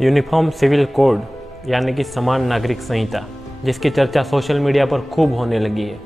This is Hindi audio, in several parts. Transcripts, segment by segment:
यूनिफॉर्म सिविल कोड, यानी कि समान नागरिक संहिता, जिसकी चर्चा सोशल मीडिया पर खूब होने लगी है।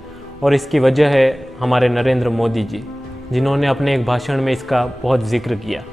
और इसकी वजह है हमारे नरेंद्र मोदी जी, जिन्होंने अपने एक भाषण में इसका बहुत ज़िक्र किया।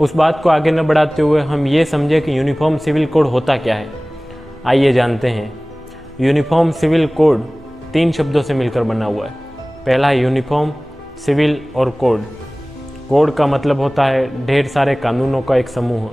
उस बात को आगे न बढ़ाते हुए हम ये समझे कि यूनिफॉर्म सिविल कोड होता क्या है। आइए जानते हैं। यूनिफॉर्म सिविल कोड तीन शब्दों से मिलकर बना हुआ है। पहला है यूनिफॉर्म, सिविल और कोड। कोड का मतलब होता है ढेर सारे कानूनों का एक समूह।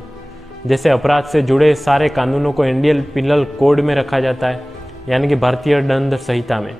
जैसे अपराध से जुड़े सारे कानूनों को इंडियन पिनल कोड में रखा जाता है, यानी कि भारतीय दंड संहिता में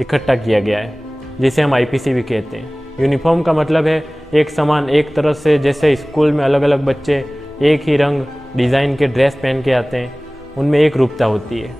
इकट्ठा किया गया है, जिसे हम आईपीसी भी कहते हैं। यूनिफॉर्म का मतलब है एक समान, एक तरह से जैसे स्कूल में अलग अलग बच्चे एक ही रंग डिज़ाइन के ड्रेस पहन के आते हैं, उनमें एक रूपता होती है।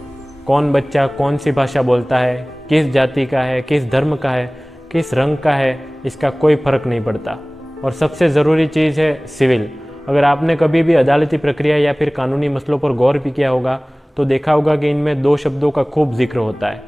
कौन बच्चा कौन सी भाषा बोलता है, किस जाति का है, किस धर्म का है, किस रंग का है, इसका कोई फ़र्क नहीं पड़ता। और सबसे ज़रूरी चीज़ है सिविल। अगर आपने कभी भी अदालती प्रक्रिया या फिर कानूनी मसलों पर गौर भी किया होगा तो देखा होगा कि इनमें दो शब्दों का खूब ज़िक्र होता है।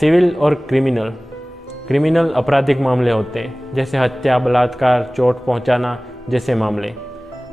सिविल और क्रिमिनल। क्रिमिनल आपराधिक मामले होते हैं, जैसे हत्या, बलात्कार, चोट पहुंचाना, जैसे मामले।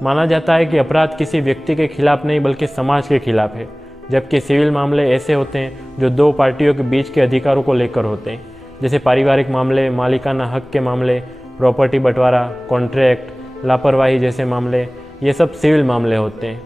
माना जाता है कि अपराध किसी व्यक्ति के खिलाफ नहीं, बल्कि समाज के खिलाफ है, जबकि सिविल मामले ऐसे होते हैं, जो दो पार्टियों के बीच के अधिकारों को लेकर होते हैं। जैसे पारिवारिक मामले, मालिकाना हक के मामले, प्रॉपर्टी बंटवारा, कॉन्ट्रैक्ट लापरवाही जैसे मामले, ये सब सिविल मामले होते हैं।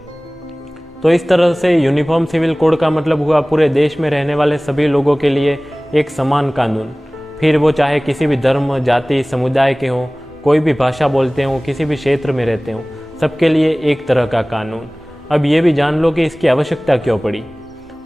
तो इस तरह से यूनिफॉर्म सिविल कोड का मतलब हुआ पूरे देश में रहने वाले सभी लोगों के लिए एक समान कानून। फिर वो चाहे किसी भी धर्म, जाति, समुदाय के हों, कोई भी भाषा बोलते हों, किसी भी क्षेत्र में रहते हों, सबके लिए एक तरह का कानून। अब ये भी जान लो कि इसकी आवश्यकता क्यों पड़ी।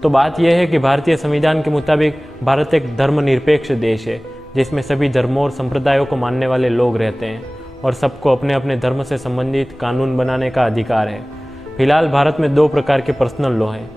तो बात यह है कि भारतीय संविधान के मुताबिक भारत एक धर्मनिरपेक्ष देश है, जिसमें सभी धर्मों और संप्रदायों को मानने वाले लोग रहते हैं। और सबको अपने अपने धर्म से संबंधित कानून बनाने का अधिकार है। फ़िलहाल भारत में दो प्रकार के पर्सनल लॉ हैं।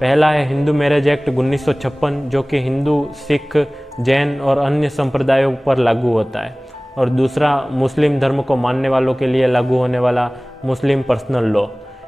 पहला है हिंदू मैरिज एक्ट उन्नीस सौ छप्पन, जो कि हिंदू, सिख, जैन और अन्य संप्रदायों पर लागू होता है। और दूसरा, मुस्लिम धर्म को मानने वालों के लिए लागू होने वाला मुस्लिम पर्सनल लॉ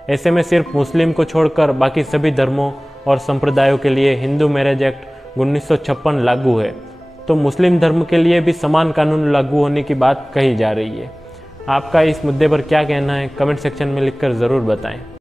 ऐसे में सिर्फ़ मुस्लिम को छोड़कर बाकी सभी धर्मों और संप्रदायों के लिए हिंदू मैरिज एक्ट उन्नीस सौ छप्पन लागू है। तो मुस्लिम धर्म के लिए भी समान कानून लागू होने की बात कही जा रही है। आपका इस मुद्दे पर क्या कहना है? कमेंट सेक्शन में लिखकर ज़रूर बताएँ।